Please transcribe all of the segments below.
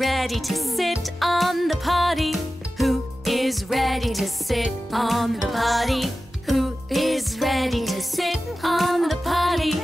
ready to sit on the potty? Who is ready to sit on the potty? Who is ready to sit on the potty?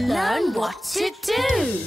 Learn what to do.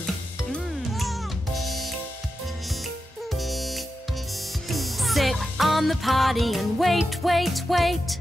Sit on the potty and wait, wait, wait.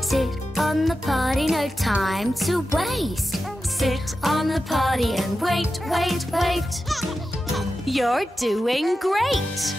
Sit on the potty, no time to waste. Sit on the potty and wait, wait, wait. You're doing great.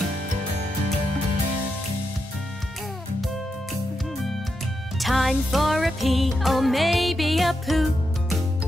Time for a pee or maybe a poo.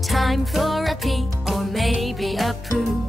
Time for a pee or maybe a poo.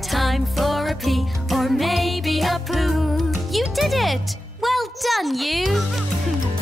Time for a pee or maybe a poo. You did it! Well done, you!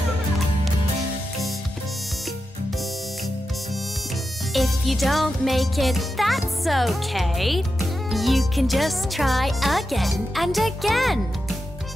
If you don't make it, that's okay. You can just try again and again.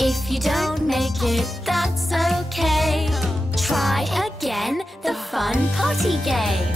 If you don't make it, that's okay. Try again the fun potty game.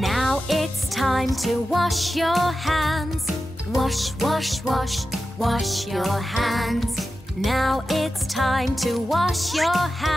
Now it's time to wash your hands. Wash, wash, wash, wash your hands. Now it's time to wash your hands.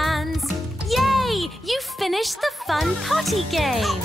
Finished the fun potty game.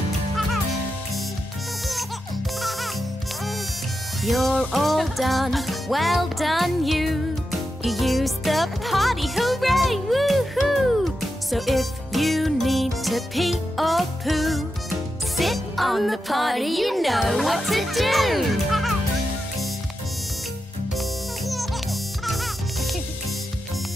You're all done. Well done, you. You used the potty. Hooray! Woohoo! So if you need to pee or poo, sit on the potty. You know what to do.